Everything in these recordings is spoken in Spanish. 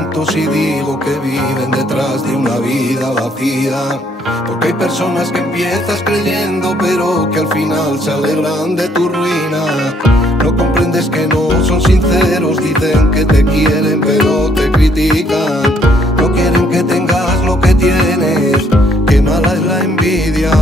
cuantos y digo que viven detrás de una vida vacía. Porque hay personas que empiezas creyendo, pero que al final se alegran de tu ruina. No comprendes que no son sinceros, dicen que te quieren, pero te critican. No quieren que tengas lo que tienes, que mala es la envidia.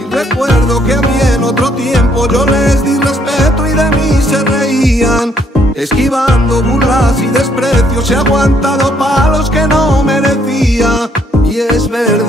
Y recuerdo que a mí en otro tiempo yo les di respeto y de mí se reían. Esquivando burlas y desprecios, he aguantado palos que no merecía. Y es verdad,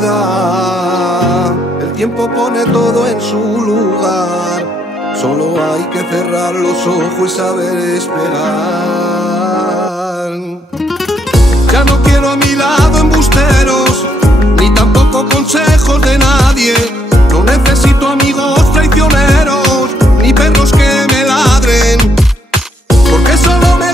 el tiempo pone todo en su lugar. Solo hay que cerrar los ojos y saber esperar. Ya no quiero a mi lado embusteros, ni tampoco consejos de nadie.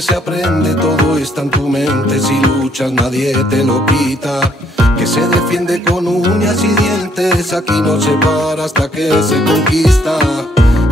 Se aprende, todo está en tu mente. Si luchas, nadie te lo quita. Que se defiende con uñas y dientes. Aquí no se para hasta que se conquista.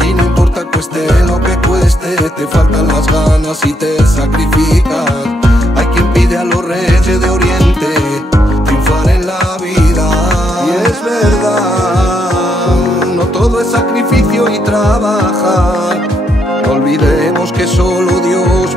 Y no importa cueste lo que cueste, te faltan las ganas y te sacrificas.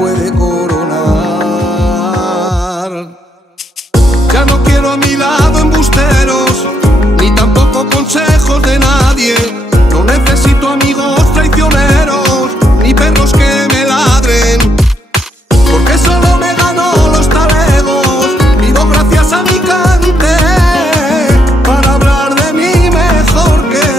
Puede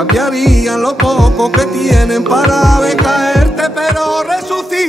Cambiaría lo poco que tienen para caerte, pero resucitar.